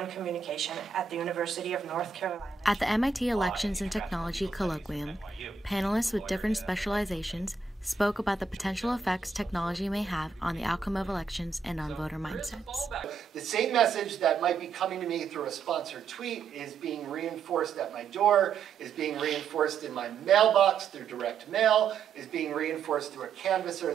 and communication at the University of North Carolina. At the MIT Elections and Technology Colloquium, panelists with different specializations spoke about the potential effects technology may have on the outcome of elections and on voter mindsets. The same message that might be coming to me through a sponsored tweet is being reinforced at my door, is being reinforced in my mailbox through direct mail, is being reinforced through a canvasser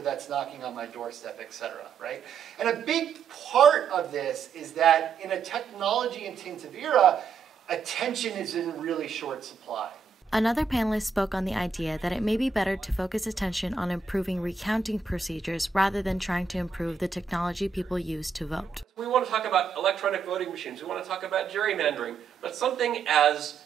that's knocking on my doorstep, etc. Right? And a big part of this is that in a technology intensive era, attention is in really short supply. Another panelist spoke on the idea that it may be better to focus attention on improving recounting procedures rather than trying to improve the technology people use to vote. We want to talk about electronic voting machines, we want to talk about gerrymandering, but something as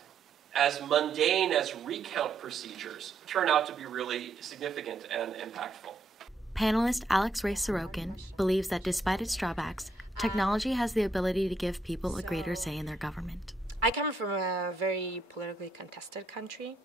as mundane as recount procedures turn out to be really significant and impactful. Panelist Alex Ray Sorokin believes that despite its drawbacks, technology has the ability to give people a greater say in their government. I come from a very politically contested country,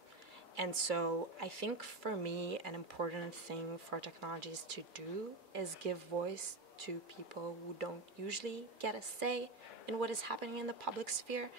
and so I think for me, an important thing for technologies to do is give voice to people who don't usually get a say in what is happening in the public sphere.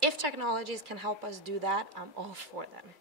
If technologies can help us do that, I'm all for them.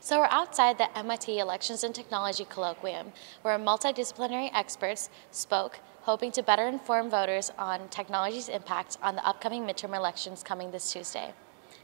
So we're outside the MIT Elections and Technology Colloquium, where multidisciplinary experts spoke, hoping to better inform voters on technology's impact on the upcoming midterm elections coming this Tuesday.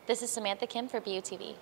This is Samantha Kim for BUTV.